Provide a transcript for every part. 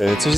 E, Coś,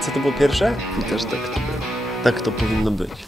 co to było pierwsze? I też tak to było. Tak to powinno być.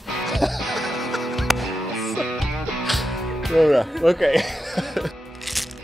Dobra, okej.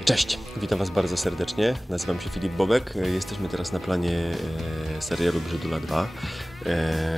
Cześć, witam Was bardzo serdecznie. Nazywam się Filip Bobek. Jesteśmy teraz na planie e, serialu Brzydula 2, e,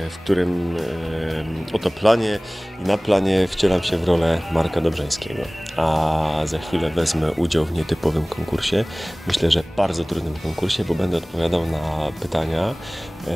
w którym e, oto planie i na planie wcielam się w rolę Marka Dobrzeńskiego. A za chwilę wezmę udział w nietypowym konkursie. Myślę, że bardzo trudnym konkursie, bo będę odpowiadał na pytania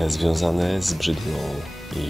związane z Brzydlą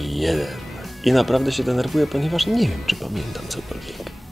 1. I naprawdę się denerwuję, ponieważ nie wiem, czy pamiętam cokolwiek.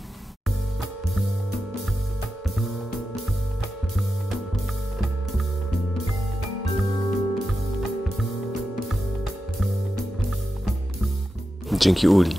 Dzięki Uli.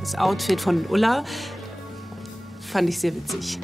Das Outfit von Ulla fand ich sehr witzig.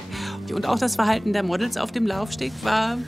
Und auch das Verhalten der Models auf dem Laufsteg war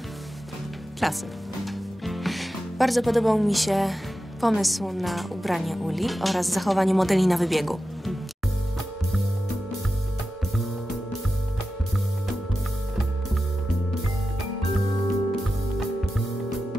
klasse. Bardzo podobał mi się pomysł na ubranie Uli oraz zachowanie modeli na wybiegu.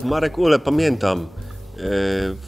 Marek Ule, pamiętam.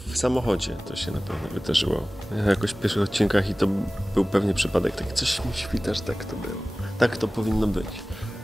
W samochodzie to się na pewno wydarzyło. Ja jakoś w pierwszych odcinkach i to był pewnie przypadek. Taki coś mi świta, że tak to było. Tak to powinno być.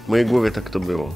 W mojej głowie tak to było.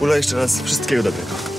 Ula, jeszcze raz wszystkiego dobrego.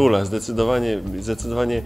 Ula, zdecydowanie, zdecydowanie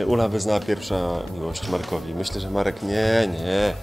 e, Ula wyznała pierwsza miłość Markowi. Myślę, że Marek nie, nie.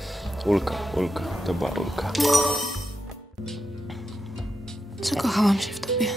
Ulka, Ulka, to była Ulka. Zakochałam się w tobie.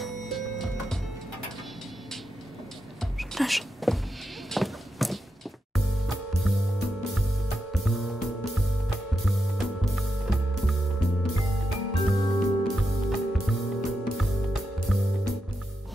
Przepraszam.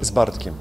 Z Bartkiem.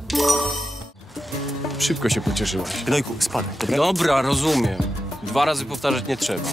Szybko się pocieszyłaś. Gnojku, spadaj, dobra? Dobra, rozumiem. Dwa razy powtarzać nie trzeba.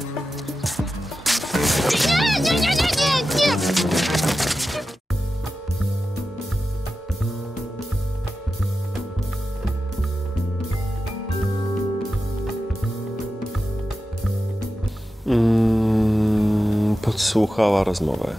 Mm, podsłuchała rozmowę.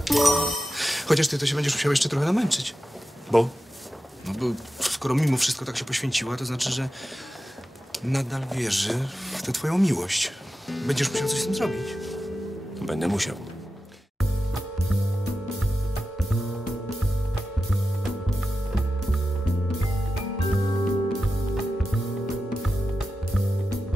Chociaż ty to się będziesz musiał jeszcze trochę namęczyć. Bo? No bo skoro mimo wszystko tak się poświęciła, to znaczy, że nadal wierzy w tę twoją miłość. Będziesz musiał coś z tym zrobić. Będę musiał.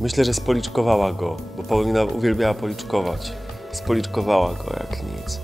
Myślę, że spoliczkowała go, bo Paulina uwielbiała policzkować. Spoliczkowała go jak nic.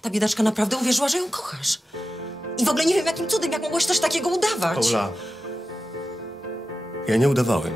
Ta biedaczka naprawdę uwierzyła, że ją kochasz. I w ogóle nie wiem, jakim cudem, jak mogłeś coś takiego udawać. Paula, ja nie udawałem.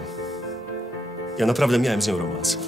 Ja naprawdę miałem z nią romans.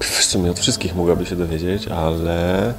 W sumie od wszystkich mogłaby się dowiedzieć, ale...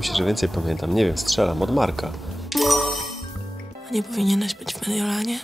mi się, że więcej pamiętam. Nie wiem, strzelam od Marka. A nie powinieneś być w Mediolanie?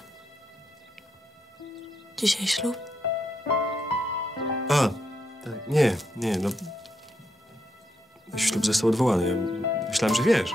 Dzisiaj ślub? A, tak. Nie, nie, no. Ślub został odwołany. Ja myślałem, że wiesz.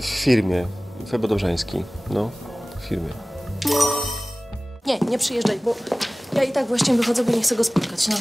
W firmie. Febo Dobrzański. No, w firmie. Nie, nie przyjeżdżaj, bo ja i tak właśnie wychodzę, bo nie chcę go spotkać, no.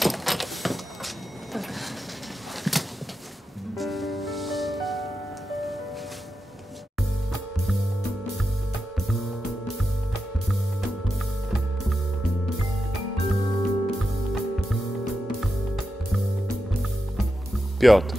Piotr.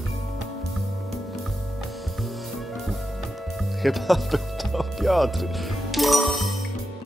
nie Paweł, to Piotr.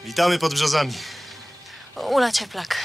Witamy pod brzozami. Ula Cieplak.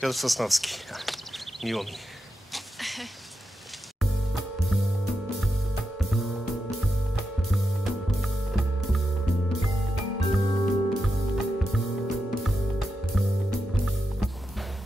Piotr Sosnowski. Miło mi.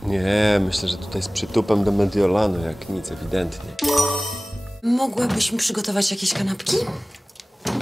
Nie, myślę, że tutaj z przytupem do Mediolanu, jak nic, ewidentnie. Mogłabyś mi przygotować jakieś kanapki?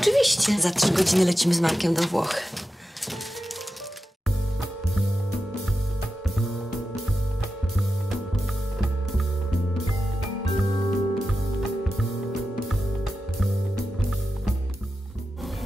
Oczywiście. Za trzy godziny lecimy z Markiem do Włoch.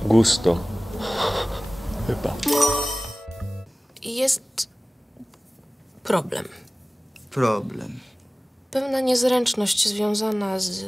Gusto. Chyba. Jest problem. Problem. Pewna niezręczność związana z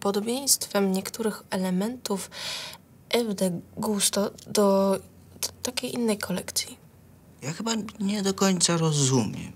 podobieństwem niektórych elementów Ew de Gusto do t- takiej innej kolekcji. Ja chyba nie do końca rozumiem.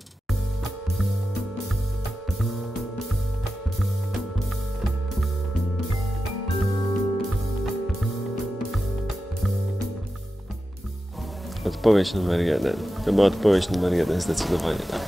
Odpowiedź numer jeden. Chyba odpowiedź numer jeden, zdecydowanie tak.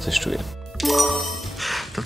Coś czuję.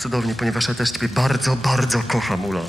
Cudownie, ponieważ ja też ciebie bardzo, bardzo kocham, Ula.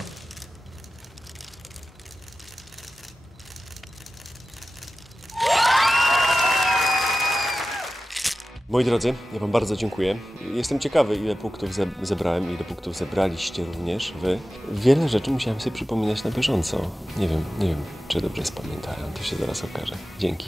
Moi drodzy, ja Wam bardzo dziękuję. Jestem ciekawy, ile punktów ze- zebrałem, ile punktów zebraliście również Wy. Wiele rzeczy musiałem sobie przypominać na bieżąco. Nie wiem, nie wiem, czy dobrze spamiętałem. To się zaraz okaże. Dzięki.